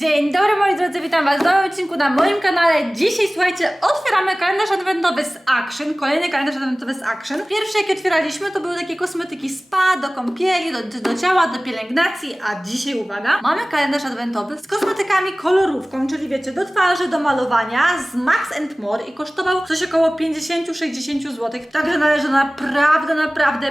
Dzień dobry moi drodzy, witam was w nowym odcinku na moim kanale. Dzisiaj słuchajcie, otwieramy kalendarz adwentowy z Action, kolejny kalendarz adwentowy z Action. Pierwszy jaki otwieraliśmy to były takie kosmetyki spa, do kąpieli, do, do ciała, do pielęgnacji, a dzisiaj uwaga, mamy kalendarz adwentowy z kosmetykami kolorówką, czyli wiecie, do twarzy, do malowania z Max More i kosztował coś około 50-60 zł, także należy naprawdę, naprawdę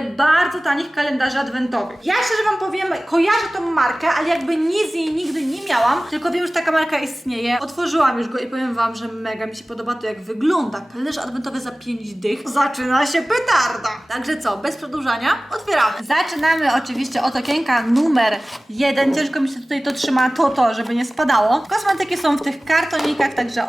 bardzo tanich kalendarzy adwentowych. Ja szczerze wam powiem, kojarzę tą markę, ale jakby nic niej nigdy nie miałam, tylko wiem, że taka marka istnieje. Otworzyłam już go i powiem wam, że mega mi się podoba to, jak wygląda. Kalendarz adwentowy za 5 dych. Zaczyna się petarda. Także co, bez przedłużania, otwieramy. Zaczynamy oczywiście od okienka numer 1. Ciężko mi się tutaj to trzyma, to to, żeby nie spadało. Kosmetyki są w tych kartonikach, także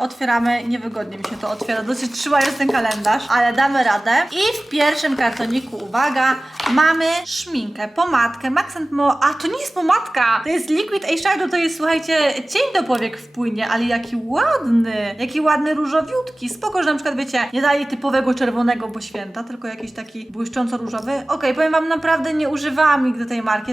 otwieramy. Niewygodnie mi się to otwiera, dosyć trzymając ten kalendarz, ale damy radę. I w pierwszym kartoniku, uwaga, mamy szminkę, pomadkę Max More. A, to nie jest pomadka, to jest Liquid Eyeshadow, to jest, słuchajcie, cień do powiek wpłynie, ale jaki ładny, jaki ładny różowiutki. Spoko, że na przykład, wiecie, nie dali typowego czerwonego, bo święta, tylko jakiś taki błyszcząco-różowy. Okej, powiem wam, naprawdę nie używałam nigdy tej marki,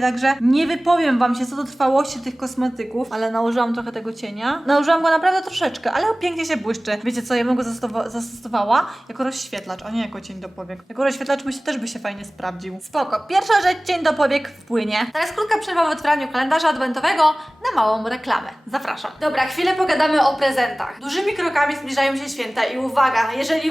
także nie wypowiem wam się co do trwałości tych kosmetyków, ale nałożyłam trochę tego cienia. Nałożyłam go naprawdę troszeczkę, ale pięknie się błyszczy. Wiecie co, ja bym go zastosowa- zastosowała jako rozświetlacz, a nie jako cień do powiek. Jako rozświetlacz myślę też by się fajnie sprawdził. Spoko. Pierwsza rzecz, cień do powiek wpłynie. Teraz krótka przerwa w otwieraniu kalendarza adwentowego na małą reklamę. Zapraszam. Dobra, chwilę pogadamy o prezentach. Dużymi krokami zbliżają się święta i uwaga, jeżeli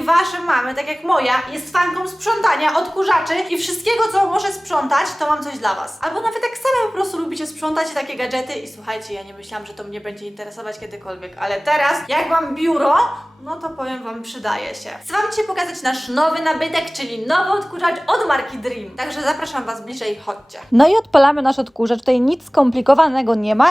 wasze mamy, tak jak moja, jest fanką sprzątania, odkurzaczy i wszystkiego, co może sprzątać, to mam coś dla was. Albo nawet tak same po prostu lubicie sprzątać takie gadżety i słuchajcie, ja nie myślałam, że to mnie będzie interesować kiedykolwiek, ale teraz, jak mam biuro, no to powiem wam, przydaje się. Chcę wam dzisiaj pokazać nasz nowy nabytek, czyli nowy odkurzacz od marki Dream. Także zapraszam was bliżej, chodźcie. No i odpalamy nasz odkurzacz. Tutaj nic skomplikowanego nie ma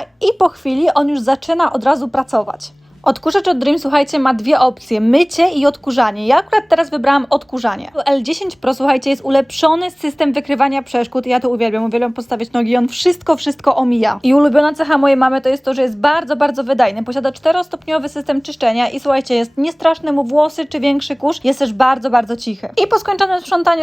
i po chwili on już zaczyna od razu pracować. Odkurzacz od Dream, słuchajcie, ma dwie opcje: mycie i odkurzanie. Ja akurat teraz wybrałam odkurzanie. L10 Pro, słuchajcie, jest ulepszony system wykrywania przeszkód. Ja to uwielbiam, uwielbiam postawiać nogi. On wszystko, wszystko omija. I ulubiona cecha mojej mamy to jest to, że jest bardzo, bardzo wydajny. Posiada czterostopniowy system czyszczenia i słuchajcie, jest niestraszny mu włosy czy większy kurz. Jest też bardzo, bardzo cichy. I po skończonym sprzątaniu,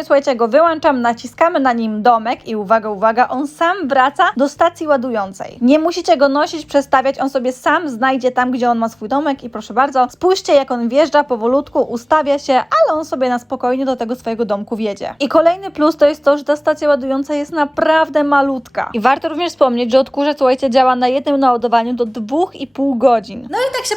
słuchajcie, go wyłączam, naciskamy na nim domek i uwaga, uwaga, on sam wraca do stacji ładującej. Nie musicie go nosić, przestawiać, on sobie sam znajdzie tam, gdzie on ma swój domek i proszę bardzo, spójrzcie jak on wjeżdża powolutku, ustawia się, ale on sobie na spokojnie do tego swojego domku wjedzie. I kolejny plus to jest to, że ta stacja ładująca jest naprawdę malutka. I warto również wspomnieć, że odkurzacz, słuchajcie, działa na jednym naładowaniu do 2,5 godzin. No i tak się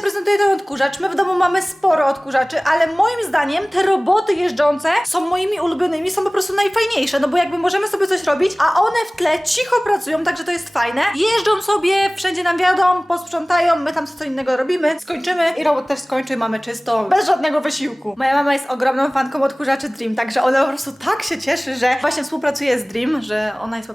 prezentuje ten odkurzacz. My w domu mamy sporo odkurzaczy, ale moim zdaniem te roboty jeżdżące są moimi ulubionymi, są po prostu najfajniejsze, no bo jakby możemy sobie coś robić, a one w tle cicho pracują, także to jest fajne. Jeżdżą sobie, wszędzie nam wiadomo, posprzątają, my tam co innego robimy, skończymy i robot też skończy mamy czysto, bez żadnego wysiłku. Moja mama jest ogromną fanką odkurzaczy Dream, także ona po prostu tak się cieszy, że właśnie współpracuje z Dream, że ona jest po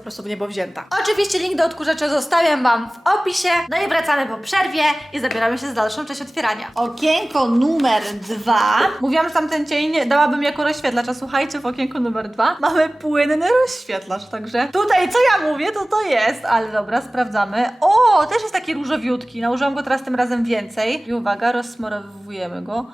prostu w niebo wzięta. Oczywiście link do odkurzacza zostawiam Wam w opisie. No i wracamy po przerwie i zabieramy się z dalszą część otwierania. Okienko numer dwa. Mówiłam, że tamten cień dałabym jako rozświetlacz, a słuchajcie, w okienku numer dwa mamy płynny rozświetlacz, także tutaj co ja mówię, to to jest, ale dobra, sprawdzamy. O, też jest taki różowiutki, nałożyłam go teraz tym razem więcej. I uwaga, rozsmarowujemy go.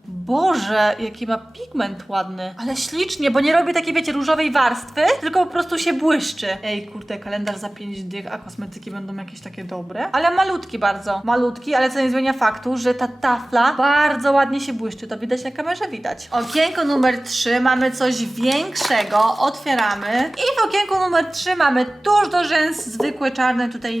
Boże, jaki ma pigment ładny. Ale ślicznie, bo nie robi takiej, wiecie, różowej warstwy, tylko po prostu się błyszczy. Ej, kurde, kalendarz za 5 dych, a kosmetyki będą jakieś takie dobre. Ale malutki bardzo. Malutki, ale co nie zmienia faktu, że ta tafla bardzo ładnie się błyszczy. To widać na kamerze, widać. Okienko numer 3 mamy coś większego. Otwieramy. I w okienku numer 3 mamy tuż do rzęs, zwykły czarny, tutaj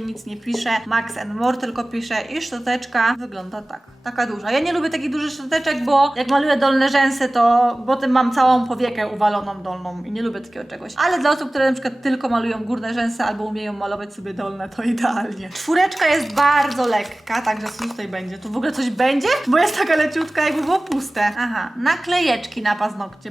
nic nie pisze. Max and More, tylko pisze i szczoteczka wygląda tak. Taka duża. Ja nie lubię takich dużych szczoteczek, bo jak maluję dolne rzęsy, to potem mam całą powiekę uwaloną dolną i nie lubię takiego czegoś. Ale dla osób, które na przykład tylko malują górne rzęsy albo umieją malować sobie dolne, to idealnie. Czwóreczka jest bardzo lekka, także co tutaj będzie? Tu w ogóle coś będzie? Bo jest taka leciutka, jakby było puste. Aha, naklejeczki na paznokcie.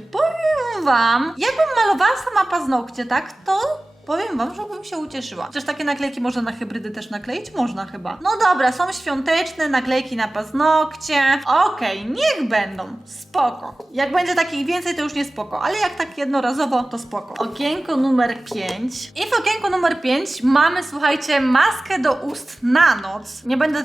Powiem wam, jakbym malowała sama paznokcie, tak, to Powiem wam, że bym się ucieszyła. Chociaż takie naklejki można na hybrydy też nakleić? Można chyba. No dobra, są świąteczne naklejki na paznokcie. Okej, niech będą. Spoko. Jak będzie takich więcej, to już nie spoko. Ale jak tak jednorazowo, to spoko. Okienko numer 5. I w okienku numer 5 mamy, słuchajcie, maskę do ust na noc. Nie będę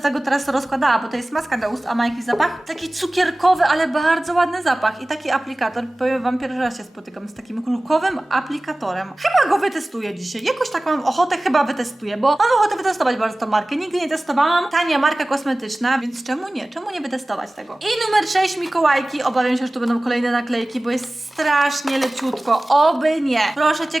tego teraz rozkładała, bo to jest maska do ust, a ma jakiś zapach? Taki cukierkowy, ale bardzo ładny zapach. I taki aplikator. Powiem wam, pierwszy raz się spotykam z takim lukowym aplikatorem. Chyba go wytestuję. Wytestuję dzisiaj. Jakoś tak mam ochotę, chyba wytestuję, bo mam ochotę wytestować bardzo tą markę. Nigdy nie testowałam. Tania marka kosmetyczna, więc czemu nie? Czemu nie wytestować tego? I numer 6 Mikołajki. Obawiam się, że tu będą kolejne naklejki, bo jest strasznie leciutko. Oby nie. Proszę cię,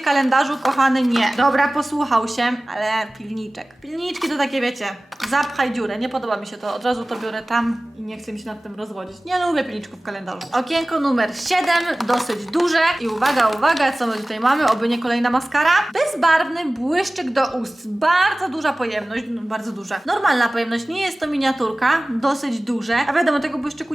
kalendarzu kochany, nie. Dobra, posłuchał się, ale pilniczek. Pilniczki to takie, wiecie, zapchaj dziurę. Nie podoba mi się to. Od razu to biorę tam i nie chcę mi się nad tym rozwodzić. Nie lubię pilniczków w kalendarzu. Okienko numer 7, dosyć duże. I uwaga, uwaga, co my tutaj mamy? Oby nie kolejna maskara. Bezbarwny błyszczyk do ust. Bardzo duża pojemność, no, bardzo duża. Normalna pojemność, nie jest to miniaturka, dosyć duże. A wiadomo, tego błyszczyku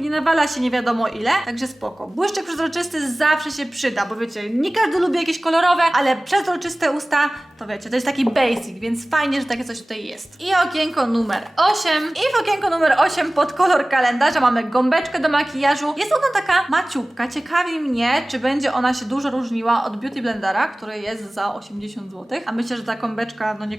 nie nawala się nie wiadomo ile, także spoko. Błyszczyk przezroczysty zawsze się przyda, bo wiecie, nie każdy lubi jakieś kolorowe, ale przezroczyste usta, to wiecie, to jest taki basic, więc fajnie, że takie coś tutaj jest. I okienko numer 8. I w okienko numer 8 pod kolor kalendarza mamy gąbeczkę do makijażu. Jest ona taka maciubka. Ciekawi mnie, czy będzie ona się dużo różniła od Beauty Blendera, który jest za 80 zł. A myślę, że ta gąbeczka no nie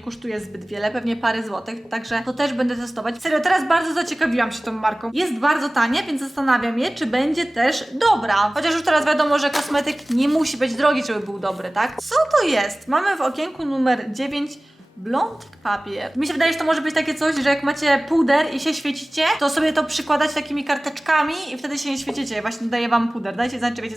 kosztuje zbyt wiele, pewnie parę złotych, także to też będę testować. Serio, teraz bardzo zaciekawiłam się tą marką. Jest bardzo tanie, więc zastanawiam się, czy będzie też dobra. Chociaż już teraz wiadomo, że kosmetyk nie musi być drogi, żeby był dobry, tak? Co to jest? Mamy w okienku numer 9 Blond papier. Mi się wydaje, że to może być takie coś, że jak macie puder i się świecicie, to sobie to przykładać takimi karteczkami i wtedy się nie świecicie. Właśnie daję wam puder. Dajcie znać, czy wiecie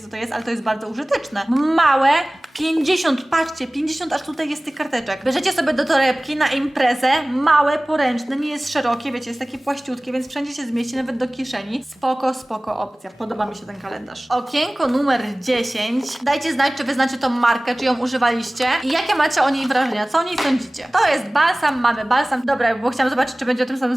co to jest, ale to jest bardzo użyteczne. Małe, 50, patrzcie, 50 aż tutaj jest tych karteczek. Bierzecie sobie do torebki na imprezę, małe, poręczne, nie jest szerokie, wiecie, jest takie płaściutkie, więc wszędzie się zmieści, nawet do kieszeni. Spoko, spoko opcja. Podoba mi się ten kalendarz. Okienko numer 10. Dajcie znać, czy wy znacie tą markę, czy ją używaliście i jakie macie o niej wrażenia, co o niej sądzicie. To jest balsam, mamy balsam. Dobra, bo chciałam zobaczyć, czy będzie o tym samym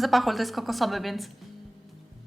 zapachu, ale to jest kokosowy, więc...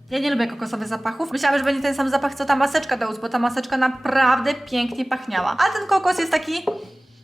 Ja nie lubię kokosowych zapachów. Myślałam, że będzie ten sam zapach, co ta maseczka do ust, bo ta maseczka naprawdę pięknie pachniała. A ten kokos jest taki...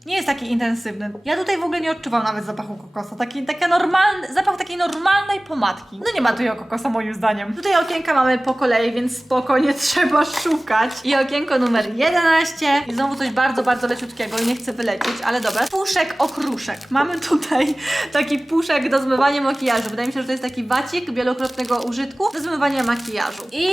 Nie jest taki intensywny. Ja tutaj w ogóle nie odczuwam nawet zapachu kokosa. Taki, taka normalny, zapach takiej normalnej pomadki. No nie ma tu kokosa moim zdaniem. Tutaj okienka mamy po kolei, więc spokojnie trzeba szukać. I okienko numer 11. I znowu coś bardzo, bardzo leciutkiego i nie chcę wylecieć, ale dobra. Puszek okruszek. Mamy tutaj taki puszek do zmywania makijażu. Wydaje mi się, że to jest taki wacik wielokrotnego użytku do zmywania makijażu. I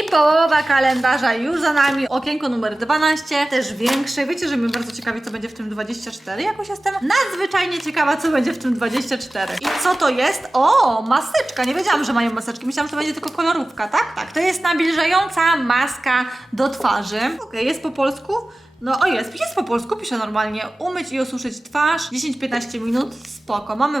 połowa kalendarza już za nami. Okienko numer 12, też większe. Wiecie, że mnie bardzo ciekawi, co będzie w tym 24. Jakoś jestem nadzwyczajnie ciekawa, co będzie w tym 24. I co to jest? O, maseczka. Nie wiedziałam, że mają maseczki. Myślałam, że to będzie tylko kolorówka, tak? Tak, to jest nawilżająca maska do twarzy. Okej, jest po polsku. No o jest, jest po polsku, pisze normalnie. Umyć i osuszyć twarz 10-15 minut, spoko. Mamy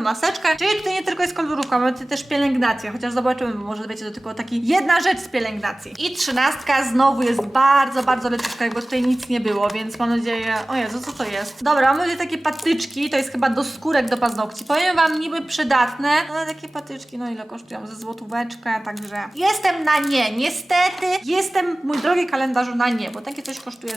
maseczkę, czyli tutaj nie tylko jest kolorówka, mamy też pielęgnację, chociaż zobaczymy, bo może wiecie, to tylko taki jedna rzecz z pielęgnacji. I trzynastka znowu jest bardzo, bardzo leciutka, jakby tutaj nic nie było, więc mam nadzieję... O Jezu, co to jest? Dobra, mamy tutaj takie patyczki, to jest chyba do skórek do paznokci. Powiem Wam, niby przydatne, ale takie patyczki, no ile kosztują? Ze złotóweczkę, także... Jestem na nie, niestety jestem, mój drogi kalendarzu, na nie, bo takie coś kosztuje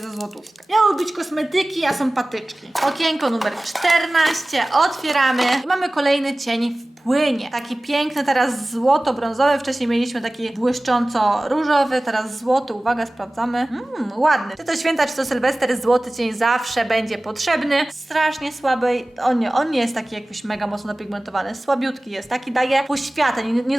ze złotówkę. Miały być kosmetyki, a są patyczki. Okienko numer 14, otwieramy i mamy kolejny cień płynie. Taki piękny, teraz złoto-brązowy, wcześniej mieliśmy taki błyszcząco-różowy, teraz złoty, uwaga, sprawdzamy. Mmm, ładny. Czy to święta, czy to sylwester, złoty cień zawsze będzie potrzebny. Strasznie słaby, on nie, on nie jest taki jakiś mega mocno napigmentowany, słabiutki jest, taki daje poświatę, nie, nie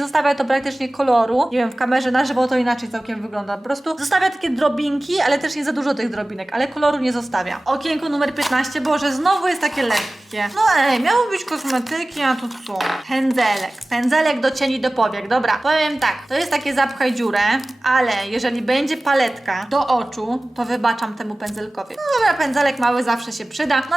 zostawia to praktycznie koloru. Nie wiem, w kamerze na żywo to inaczej całkiem wygląda. Po prostu zostawia takie drobinki, ale też nie za dużo tych drobinek, ale koloru nie zostawia. Okienko numer 15, Boże, znowu jest takie lekkie. No ej, miało być kosmetyki, a tu co? Pędzelek. Pędzelek do cieni do powiek. Dobra, powiem tak, to jest takie zapchaj dziurę, ale jeżeli będzie paletka do oczu, to wybaczam temu pędzelkowi. No dobra, pędzelek mały zawsze się przyda, no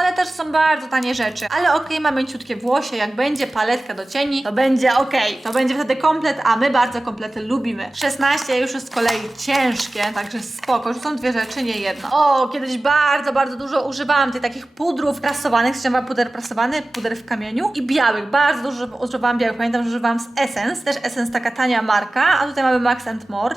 ale też są bardzo tanie rzeczy. Ale okej, mamy ciutkie włosie, jak będzie paletka do cieni, to będzie okej. To będzie wtedy komplet, a my bardzo komplety lubimy. 16 już jest z kolei ciężkie, także spoko. Są dwie rzeczy, nie jedno. O, kiedyś bardzo, bardzo dużo używałam tych takich pudrów prasowanych, chciałam puder prasowany, puder w kamieniu i białych. Bardzo dużo używałam białych. Pamiętam, że używałam z Essence, też Essence taka tania marka, a tutaj mamy Max and More.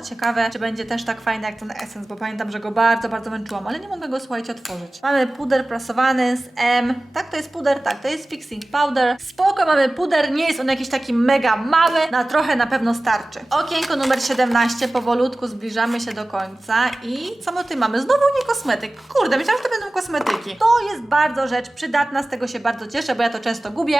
Ciekawe, czy będzie też tak fajny jak ten Essence, bo pamiętam, że go bardzo, bardzo męczyłam, ale nie mogę go, słuchajcie, otworzyć. Mamy puder prasowany z M. Tak, to jest puder, tak, to jest fixing powder. Spoko, mamy puder, nie jest on jakiś taki mega mały, na trochę na pewno starczy. Okienko numer 17, powolutku zbliżamy się do końca i co my tutaj mamy? Znowu nie kosmetyk. Kurde, myślałam, że to będą kosmetyki. To jest bardzo rzecz przydatna, z tego się bardzo cieszę, bo ja to często gubię.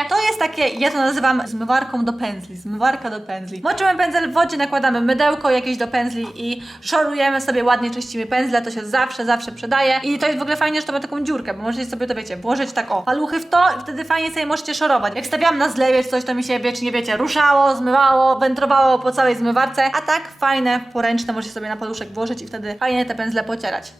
To jest takie, ja to nazywam zmywarką do pędzli. Zmywarka do pędzli. Moczymy pędzel w wodzie, nakładamy mydełko jakieś do pędzli i szorujemy sobie, ładnie czyścimy pędzle, to się zawsze, zawsze przydaje. I to jest w ogóle fajnie, że to ma taką dziurkę, bo możecie sobie to, wiecie, włożyć tak o, paluchy w to i wtedy fajnie sobie możecie szorować. Jak stawiam na zlewie coś, to mi się wiecznie, wiecie, ruszało, zmywało, wędrowało po całej zmywarce, a tak fajne, poręczne możecie sobie na paluszek włożyć i wtedy fajnie te pędzle pocierać.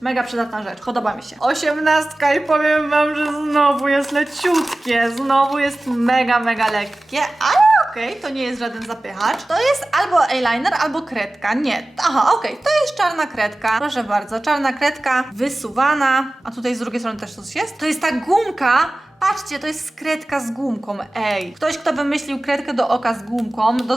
Mega przydatna rzecz, podoba mi się. Osiemnastka i powiem wam, że znowu jest leciutkie, znowu jest mega, mega lekkie, ale okej, to nie jest żaden zapychacz. To jest albo eyeliner, albo kredka. Nie, aha, okej, to jest czarna kredka. Proszę bardzo, czarna kredka wysuwana, a tutaj z drugiej strony też coś jest. To jest ta gumka, Patrzcie, to jest kredka z gumką. Ej, ktoś, kto wymyślił kredkę do oka z gumką do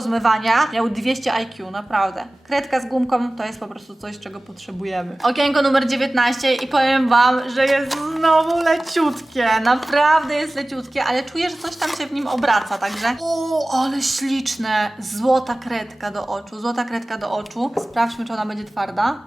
zmywania, miał 200 IQ, naprawdę. Kredka z gumką to jest po prostu coś, czego potrzebujemy. Okienko numer 19 i powiem Wam, że jest znowu leciutkie. Naprawdę jest leciutkie, ale czuję, że coś tam się w nim obraca, także. O, ale śliczne. Złota kredka do oczu, złota kredka do oczu. Sprawdźmy, czy ona będzie twarda.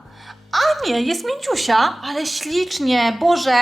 A nie, jest mięciusia, ale ślicznie. Boże,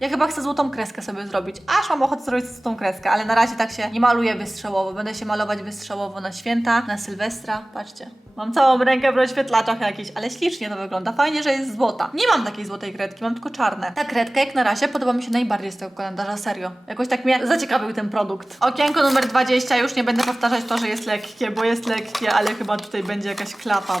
ja chyba chcę złotą kreskę sobie zrobić. Aż mam ochotę zrobić złotą kreskę, ale na razie tak się nie maluję wystrzałowo. Będę się malować wystrzałowo na święta, na Sylwestra. Patrzcie. Mam całą rękę w rozświetlaczach jakichś, ale ślicznie to wygląda. Fajnie, że jest złota. Nie mam takiej złotej kredki, mam tylko czarne. Ta kredka jak na razie podoba mi się najbardziej z tego kalendarza, serio. Jakoś tak mnie zaciekawił ten produkt. Okienko numer 20, już nie będę powtarzać to, że jest lekkie, bo jest lekkie, ale chyba tutaj będzie jakaś klapa,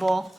bo...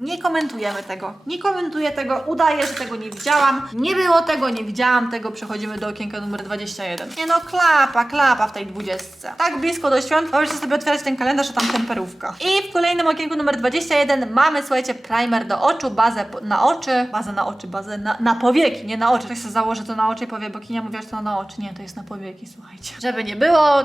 Nie komentujemy tego. Nie komentuję tego. Udaję, że tego nie widziałam. Nie było tego, nie widziałam tego. Przechodzimy do okienka numer 21. Nie no, klapa, klapa w tej 20. Tak blisko do świąt. Możecie sobie otwierać ten kalendarz, a tam temperówka. I w kolejnym okienku numer 21 mamy, słuchajcie, primer do oczu, bazę na oczy. Bazę na oczy, bazę na, na powieki, nie na oczy. Ktoś sobie założy to na oczy i powie, bo Kinia mówiła, że to na oczy. Nie, to jest na powieki, słuchajcie. Żeby nie było,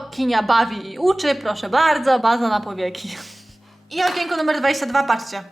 Kinia bawi i uczy, proszę bardzo, baza na powieki. I okienko numer 22, patrzcie.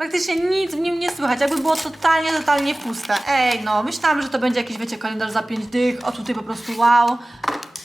Praktycznie nic w nim nie słychać, jakby było totalnie, totalnie puste. Ej, no, myślałam, że to będzie jakiś, wiecie, kalendarz za 5 dych, a tutaj po prostu wow.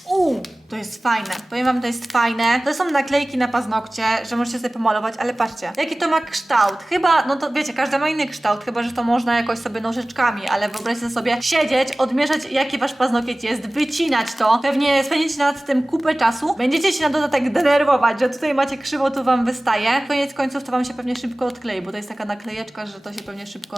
Uuu, to jest fajne. Powiem wam, to jest fajne. To są naklejki na paznokcie, że możecie sobie pomalować, ale patrzcie, jaki to ma kształt. Chyba, no to wiecie, każdy ma inny kształt, chyba, że to można jakoś sobie nożyczkami, ale wyobraźcie sobie siedzieć, odmierzać, jaki wasz paznokieć jest, wycinać to. Pewnie spędzicie nad tym kupę czasu. Będziecie się na dodatek denerwować, że tutaj macie krzywo, tu wam wystaje. Koniec końców to wam się pewnie szybko odklei, bo to jest taka naklejeczka, że to się pewnie szybko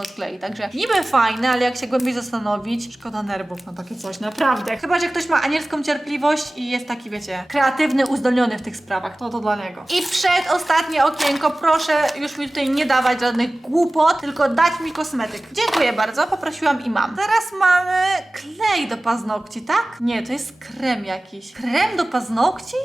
odklei. Także niby fajne, ale jak się głębiej zastanowić, szkoda nerwów na takie coś, naprawdę. Chyba, że ktoś ma anielską cierpliwość i jest taki, wiecie, kreatywny, uzdolniony w tych sprawach, to to dla niego. I przedostatnie okienko, proszę już mi tutaj nie dawać żadnych głupot, tylko dać mi kosmetyk. Dziękuję bardzo, poprosiłam i mam. Teraz mamy klej do paznokci, tak? Nie, to jest krem jakiś. Krem do paznokci?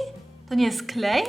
To nie jest klej?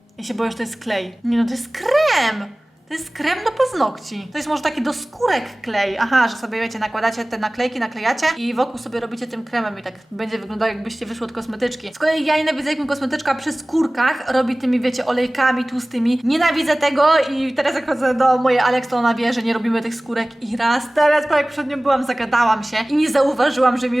Ja się boję, że to jest klej. Nie no, to jest krem! To jest krem do paznokci. To jest może taki do skórek klej. Aha, że sobie wiecie, nakładacie te naklejki, naklejacie i wokół sobie robicie tym kremem i tak będzie wyglądało jakbyście wyszły od kosmetyczki. Z kolei ja nienawidzę jak mi kosmetyczka przy skórkach robi tymi wiecie olejkami tłustymi. Nienawidzę tego i teraz jak chodzę do mojej Alex to ona wie, że nie robimy tych skórek i raz teraz, bo jak przed nią byłam, zagadałam się i nie zauważyłam, że mi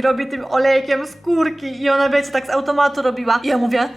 robi tym olejkiem skórki i ona wiecie, tak z automatu robiła i ja mówię,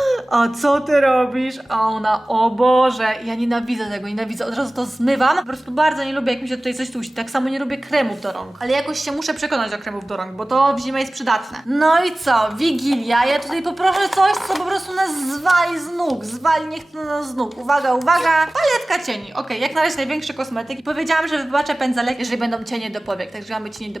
a co ty robisz? A ona, o Boże, ja nienawidzę tego, nienawidzę, od razu to zmywam. Po prostu bardzo nie lubię, jak mi się tutaj coś tuści. Tak samo nie lubię kremów do rąk. Ale jakoś się muszę przekonać do kremów do rąk, bo to w zimę jest przydatne. No i co? Wigilia. Ja tutaj poproszę coś, co po prostu nas zwali z nóg. Zwali, niech to nas z nóg. Uwaga, uwaga. Paletka cieni. Okej, jak na razie największy kosmetyk. I powiedziałam, że wybaczę pędzelek, jeżeli będą cienie do powiek. Także mamy cienie do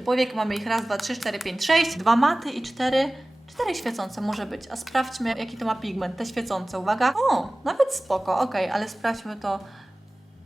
powiek. Mamy ich raz, dwa, trzy, cztery, pięć, sześć. Dwa maty i cztery Cztery świecące może być, a sprawdźmy jaki to ma pigment, te świecące, uwaga. O, nawet spoko, okej, ale sprawdźmy to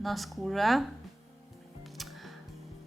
na skórze.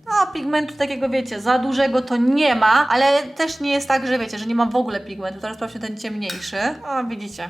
No, pigmentu takiego, wiecie, za dużego to nie ma, ale też nie jest tak, że wiecie, że nie mam w ogóle pigmentu. Teraz sprawdźmy ten ciemniejszy. O, widzicie.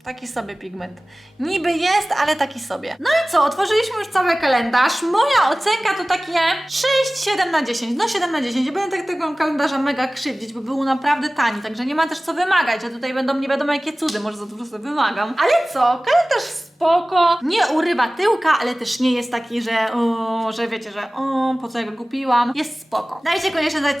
Taki sobie pigment. Niby jest, ale taki sobie. No i co? Otworzyliśmy już cały kalendarz. Moja ocenka to takie 6, 7 na 10. No 7 na 10. Nie będę tak tego kalendarza mega krzywdzić, bo był naprawdę tani, także nie ma też co wymagać, a tutaj będą nie wiadomo jakie cudy, może za dużo sobie wymagam. Ale co? Kalendarz spoko. Nie urywa tyłka, ale też nie jest taki, że o, że wiecie, że o, po co ja go kupiłam. Jest spoko. Dajcie koniecznie znać,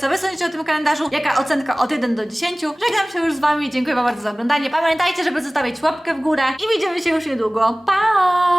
co wy sądzicie o tym kalendarzu, jaka ocenka od 1 do 10. Żegnam się już z wami, dziękuję wam bardzo za oglądanie. Pamiętajcie, żeby zostawić łapkę w górę i widzimy się już niedługo. Pa!